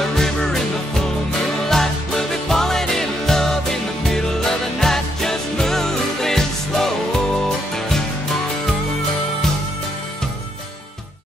the river.